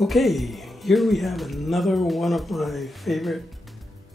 Okay, here we have another one of my favorite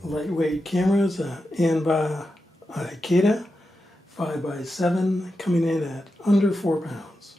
lightweight cameras, uh, Anba Ikeda 5x7 coming in at under 4 pounds.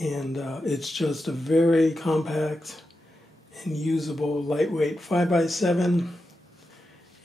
And uh, it's just a very compact and usable lightweight 5x7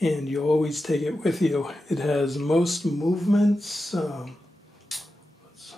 and you always take it with you. It has most movements. Um, let's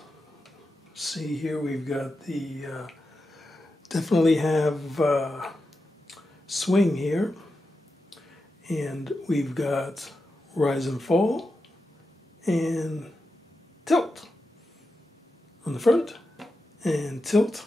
see here, we've got the uh, definitely have uh, swing here. And we've got rise and fall and tilt on the front and tilt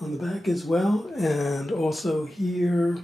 on the back as well. And also here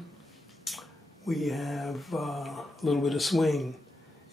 we have uh, a little bit of swing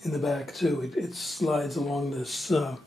in the back too. It, it slides along this uh,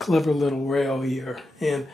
clever little rail here. And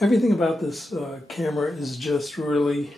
Everything about this uh, camera is just really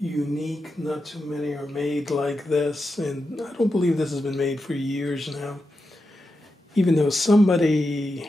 unique. Not too many are made like this, and I don't believe this has been made for years now. Even though somebody,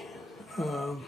um,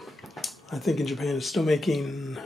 I think in Japan, is still making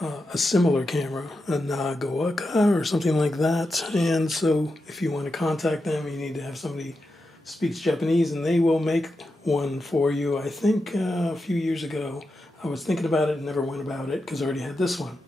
uh, a similar camera, a Nagaoka or something like that. And so, if you want to contact them, you need to have somebody speaks Japanese, and they will make one for you. I think uh, a few years ago I was thinking about it and never went about it because I already had this one.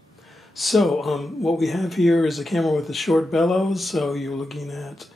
So um, what we have here is a camera with a short bellows. So you're looking at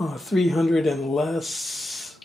uh, 300 and less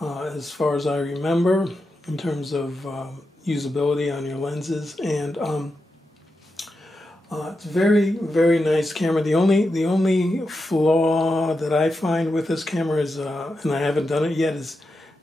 uh, as far as I remember in terms of um, usability on your lenses. And um, uh, it's very, very nice camera. The only, the only flaw that I find with this camera is, uh, and I haven't done it yet, is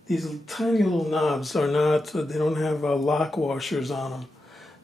these tiny little knobs are not, uh, they don't have uh, lock washers on them.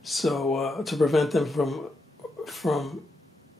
So uh, to prevent them from, from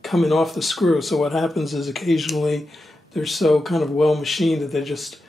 coming off the screw. So what happens is occasionally they're so kind of well machined that they just,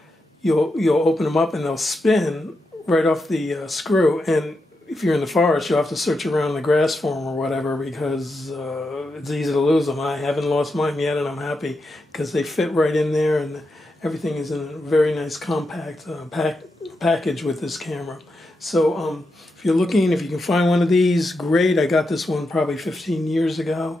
you'll, you'll open them up and they'll spin right off the uh, screw. And if you're in the forest, you'll have to search around the grass for them or whatever because uh, it's easy to lose them. I haven't lost mine yet, and I'm happy because they fit right in there and everything is in a very nice compact uh, pack, package with this camera. So um, if you're looking, if you can find one of these, great. I got this one probably 15 years ago,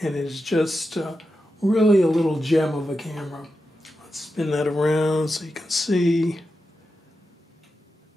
and it's just uh, really a little gem of a camera. Let's spin that around so you can see.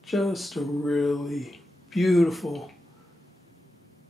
Just a really beautiful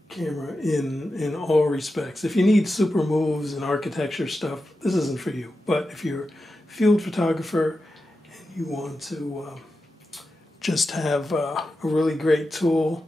camera in in all respects. If you need super moves and architecture stuff, this isn't for you. But if you're a field photographer and you want to um, just have uh, a really great tool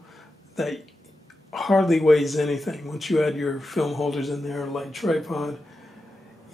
that hardly weighs anything once you add your film holders in there like tripod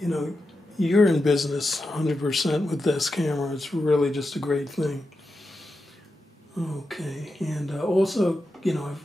you know you're in business 100% with this camera it's really just a great thing okay and uh, also you know i've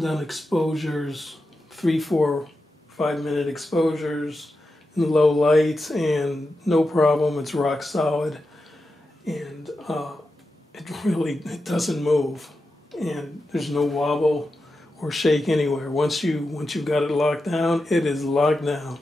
done exposures three four five minute exposures in low lights and no problem. It's rock solid, and uh, it really it doesn't move, and there's no wobble or shake anywhere. Once you once you've got it locked down, it is locked down.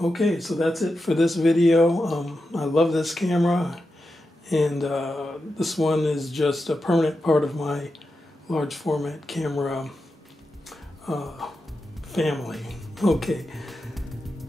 Okay, so that's it for this video. Um, I love this camera, and uh, this one is just a permanent part of my large format camera uh, family. Okay.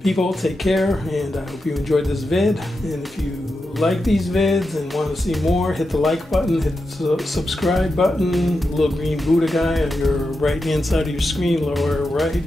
People, take care, and I hope you enjoyed this vid. And if you like these vids and want to see more, hit the like button, hit the subscribe button, little green Buddha guy on your right hand side of your screen, lower right,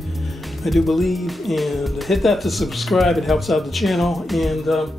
I do believe. And hit that to subscribe, it helps out the channel. And um,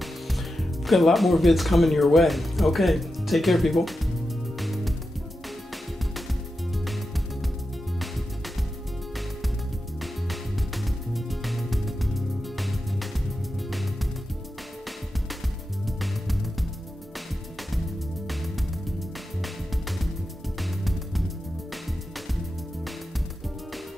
we've got a lot more vids coming your way. Okay, take care, people.